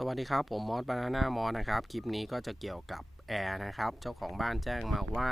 สวัสดีครับ ผมมอสบานาน่ามอสนะครับ คลิปนี้ก็จะเกี่ยวกับแอร์นะครับ เจ้าของบ้านแจ้งมาว่า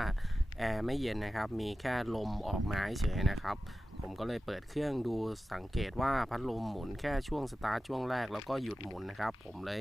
แอร์ไม่เย็นนะครับ มีแค่ลมออกมาเฉยนะครับ ผมก็เลยเปิดเครื่องดูสังเกตว่าพัดลมหมุนแค่ช่วงสตาร์ทช่วงแรกแล้วก็หยุดหมุนนะครับ ผมเลย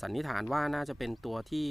สันนิษฐานว่าน่าจะเป็นตัวที่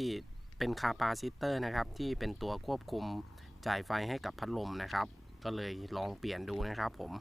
เป็นคาปาซิเตอร์นะครับ ที่เป็นตัวควบคุมจ่ายไฟให้กับพัดลมนะครับ ก็เลยลองเปลี่ยนดูนะครับ ผม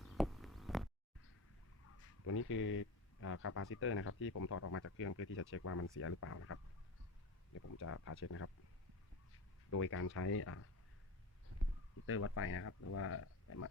ตัวนี้คือ คาปาซิเตอร์นะครับที่ผมถอดออกมาจากเครื่องเพื่อที่จะเช็คว่ามันเสียหรือเปล่านะครับ เดี๋ยวผมจะพาเช็คนะครับ โดยการใช้มิเตอร์วัดไฟนะครับ หรือว่า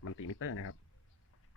มันติมิเตอร์นะครับ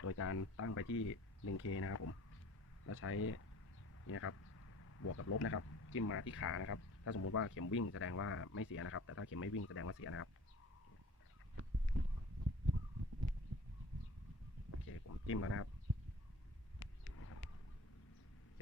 โดยการตั้งไปที่ 1K นะครับผม แล้วใช้นี่นะครับ บวกกับลบนะครับ จิ้มมาที่ขานะครับ ถ้าสมมุติว่าเข็มวิ่งแสดงว่าไม่เสียนะครับ แต่ถ้าเข็มไม่วิ่งแสดงว่าเสียนะครับโอเคผมจิ้มแล้วนะครับ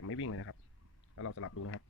เข็มไม่วิ่งเลยนะครับ แล้วเราสลับดูนะครับ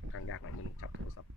ค่อนข้างยากหน่อยมือจับโทรศัพท์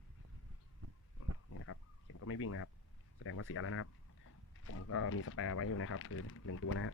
นี่นะครับเข็มก็ไม่วิ่งนะครับ แสดงว่าเสียแล้วนะครับ ผมก็มีสแปร์ไว้อยู่นะครับ คือหนึ่งตัวนะฮะ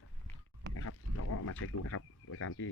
นะครับ เราก็มาเช็คดูนะครับ โดยการที่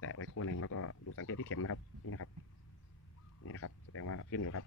แตะไว้คู่หนึ่งแล้วก็ดูสังเกตที่เข็มนะครับ นี่นะครับ นี่นะครับ แสดงว่าขึ้นอยู่ครับ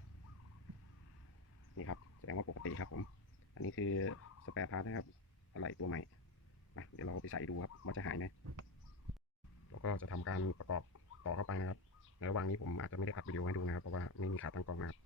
นี่ครับ แสดงว่าปกติครับผม อันนี้คือสแปร์พาร์ทนะครับ อะไรตัวใหม่ นะเดี๋ยวเราไปใส่ดูครับว่าจะหายไหมเราก็จะทำการประกอบต่อเข้าไปนะครับในระหว่างนี้ผมอาจจะไม่ได้อัดวิดีโอให้ดูนะครับเพราะว่าไม่มีขาตั้งกล้องนะครับ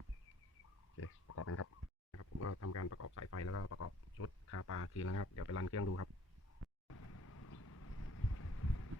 โอเคประกอบกันครับนะครับ ผมก็ทำการประกอบสายไฟแล้วก็ประกอบชุดคาปาคืนแล้วครับเดี๋ยวไปรันเครื่องดูครับ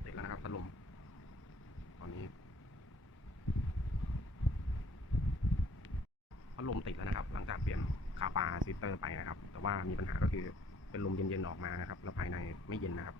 เติดแล้วนะครับพัดลมตอนนี้พัดลมติดแล้วนะครับ หลังจากเปลี่ยนคาปาซิสเตอร์ไปนะครับ แต่ว่ามีปัญหาก็คือ เป็นลมเย็นๆออกมานะครับ แล้วภายในไม่เย็นนะครับ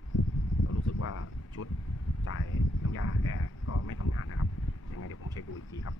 เรารู้สึกว่าชุดจ่ายน้ำยาแอร์ก็ไม่ทำงานนะครับ ยังไงเดี๋ยวผมเช็คดูอีกทีครับ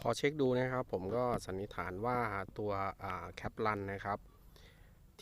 พอเช็คดูนะครับ ผมก็สันนิษฐานว่าตัวแคปลันนะครับ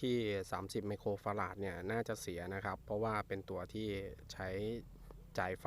ที่ 30 ไมโครฟาราดเนี่ย น่าจะเสียนะครับ เพราะว่าเป็นตัวที่ใช้จ่ายไฟ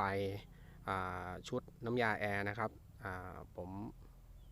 ชุดน้ำยาแอร์นะครับผม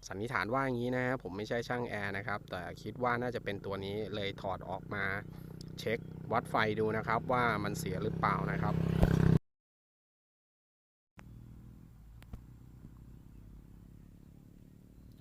สันนิษฐานว่าอย่างนี้นะผมไม่ใช่ช่างแอร์นะครับ แต่คิดว่าน่าจะเป็นตัวนี้เลยถอดออกมาเช็ควัดไฟดูนะครับว่ามันเสียหรือเปล่านะครับ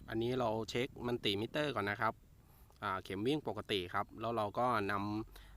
อันนี้เราเช็คมันติมิเตอร์ก่อนนะครับเข็มวิ่งปกติครับ แล้วเราก็น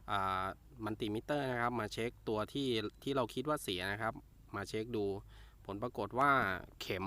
ำมันติมิเตอร์นะครับ มาเช็คตัวที่ที่เราคิดว่าเสียนะครับ มาเช็คดู ผลปรากฏว่าเข็ม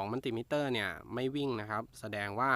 ของมันติมิเตอร์เนี่ยไม่วิ่งนะครับ แสดงว่า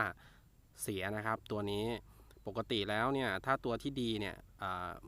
เสียนะครับตัวนี้ปกติแล้วเนี่ยถ้าตัวที่ดีเนี่ย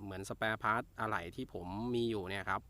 เหมือนสแปร์พาร์ทอะไหล่ที่ผมมีอยู่เนี่ยครับ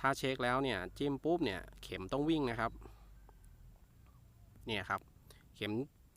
ถ้าเช็คแล้วเนี่ยจิ้มปุ๊บเนี่ยเข็มต้องวิ่งนะครับเนี่ยครับเข็ม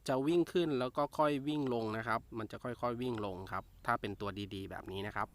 จะวิ่งขึ้นแล้วก็ค่อยวิ่งลงนะครับ มันจะค่อยๆวิ่งลงครับ ถ้าเป็นตัวดีๆ แบบนี้นะครับ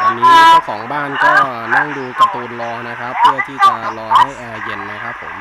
ตอนนี้เจ้าของบ้านก็นั่งดูการ์ตูนรอนะครับ เพื่อที่จะรอให้แอร์เย็นนะครับผม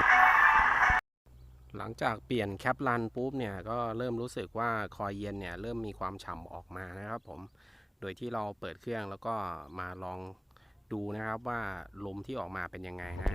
หลังจากเปลี่ยนแคปลันปุ๊บเนี่ยก็เริ่มรู้สึกว่าคอยเย็นเนี่ยเริ่มมีความฉ่ำออกมานะครับผม โดยที่เราเปิดเครื่องแล้วก็มาลองดูนะครับว่าลมที่ออกมาเป็นยังไงนะ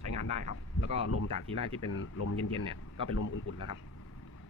ใช้งานได้ครับ แล้วก็ลมจากทีแรกที่เป็นลมเย็นๆเนี่ยก็เป็นลมอุ่นๆแล้วครับ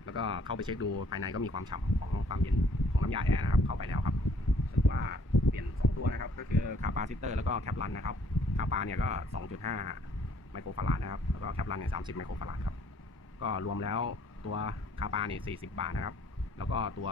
แล้วก็เข้าไปเช็คดูภายในก็มีความฉ่ำของความเย็นของน้ำยาแอร์นะครับ เข้าไปแล้วครับรู้สึกว่าเปลี่ยน 2 ตัวนะครับ ก็คือคาปาซิเตอร์แล้วก็แคปลันนะครับคาปาเนี่ยก็ 2.5 ไมโครฟาราดนะครับ แล้วก็แคปลันเนี่ย30ไมโครฟาราดครับ ก็รวมแล้วตัวคาปาเนี่ย40บาทนะครับ แล้วก็ตัว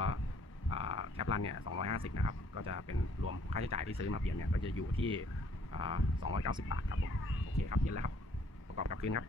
แคปลันเนี่ย250นะครับ ก็จะเป็นรวมค่าใช้จ่ายที่ซื้อมาเปลี่ยนเนี่ยก็จะอยู่ที่สอ่า290บาทครับผมโอเคครับเย็นแล้วครับ ประกอบกลับคืนครับ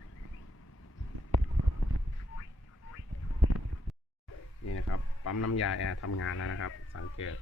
นี่นะครับปั๊มน้ำยาแอร์ทำงานแล้วนะครับ สังเกต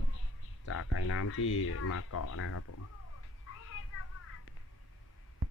จากไอ้น้ำที่มาเกาะนะครับผม